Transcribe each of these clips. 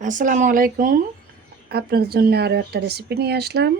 আসসালামু আলাইকুম। আপনাদের জন্য আরও একটা রেসিপি নিয়ে আসলাম।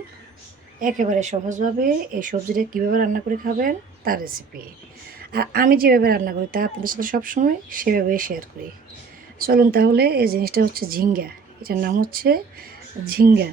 একেবারে সহজভাবে এই সবজিটা কীভাবে রান্না করে খাবেন তার রেসিপি আর আমি যেভাবে রান্না করি তা আপনাদের সাথে সবসময় সেভাবেই শেয়ার করি। চলুন তাহলে এই জিনিসটা হচ্ছে ঝিঙ্গা। এটার নাম হচ্ছে ঝিঙ্গা।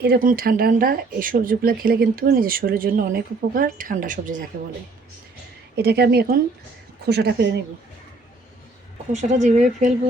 এরকম ঠান্ডা ঠান্ডা এই সবজিগুলো খেলে কিন্তু নিজের শরীরের জন্য অনেক উপকার ঠান্ডা সবজি যাকে বলে। এটাকে আমি এখন খোসাটা ফেলে নেব। খোসাটা যেভাবে ফেলব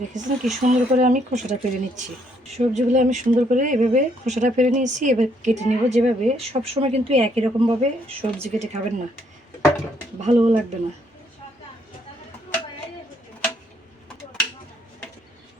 দেখেছেন কি সুন্দর করে আমি খোসাটা ফেলে নিচ্ছি। সবজিগুলো আমি সুন্দর করে এভাবে খোসাটা ফেলে নিয়েছি, এবার কেটে নেব যেভাবে। সবসময় কিন্তু একই রকমভাবে সবজি কেটে খাবেন না। ভালোও লাগবে না।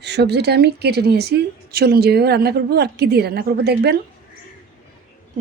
সবজিটা আমি কেটে নিয়েছি। চলুন যেভাবে রান্না করব আর কী দিয়ে রান্না করব দেখবেন।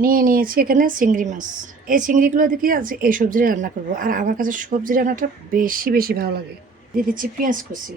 নিয়ে নিয়েছি এখানে চিংড়ি মাছ। এই চিংড়িগুলো দেখে আজ এই সবজিটা রান্না করব। আর আমার কাছে সবজি রান্নাটা বেশি বেশি ভালো লাগে। দিয়ে দিচ্ছি পেঁয়াজ কুচি।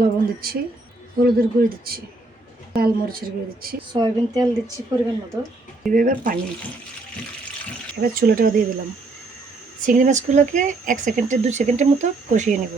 লবণ দিচ্ছি, হলুদের গুঁড়ি দিচ্ছি, লাল মরিচের গুঁড়ি দিচ্ছি, সয়াবিন তেল দিচ্ছি পরিমাণ মতো। এবার পানি এবার চুলোটাও দিয়ে দিলাম। চিংড়ি মাছগুলোকে এক সেকেন্ডে, দু সেকেন্ডের মতো কষিয়ে নেব।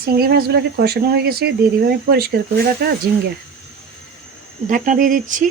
চিংড়ি মাছগুলোকে কষানো হয়ে গেছে, দিয়ে দিব আমি পরিষ্কার করে রাখা ঝিঙ্গা। ঢাকনা দিয়ে দিচ্ছি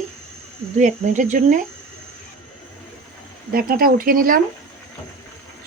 দু এক মিনিটের জন্যে। ঢাকনাটা উঠিয়ে নিলাম।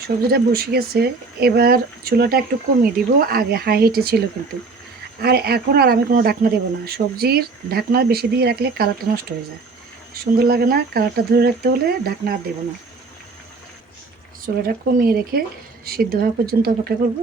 সবজিটা বসে গেছে। এবার চুলাটা একটু কমিয়ে দিব। আগে হাই হিটে ছিল কিন্তু। আর এখন আর আমি কোনো ঢাকনা দেবো না। সবজির ঢাকনা বেশি দিয়ে রাখলে কালারটা নষ্ট হয়ে যায়। সুন্দর লাগে না কালারটা ধরে রাখতে হলে ঢাকনা আর দেবো না। চুলাটা কমিয়ে রেখে সিদ্ধ হওয়া পর্যন্ত অপেক্ষা করব।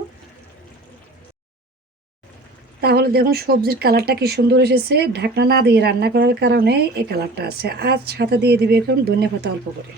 তাহলে দেখুন সবজির কালারটা কি সুন্দর এসেছে। ঢাকনা না দিয়ে রান্না করার কারণে এই কালারটা আছে। আর সাথে দিয়ে দিবে এখন ধনিয়া পাতা অল্প করে।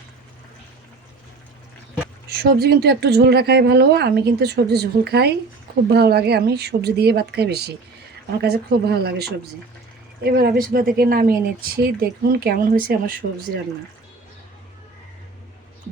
সবজি কিন্তু একটু ঝোল রাখাই ভালো। আমি কিন্তু সবজি ঝোল খাই। খুব ভালো লাগে। আমি সবজি দিয়ে ভাত খাই বেশি। আমার কাছে খুব ভালো লাগে সবজি। এবার আমি চুলা থেকে নামিয়ে নিচ্ছি। দেখুন কেমন হয়েছে আমার সবজি রান্না।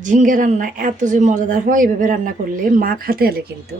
ঝিঙ্গা রান্না এত যে মজাদার হয় এভাবে রান্না করলে মা খাতে এলে কিন্তু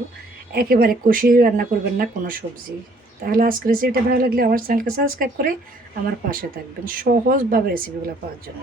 একেবারে কষিয়ে রান্না করবেন না কোনো সবজি। তাহলে আজকের রেসিপিটা ভালো লাগলে আমার চ্যানেলকে সাবস্ক্রাইব করে আমার পাশে থাকবেন সহজভাবে রেসিপিগুলো পাওয়ার জন্য।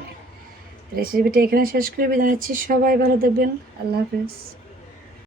রেসিপিটা এখানে শেষ করে বিদায় নিচ্ছি। সবাই ভালো থাকবেন। আল্লাহ হাফেজ।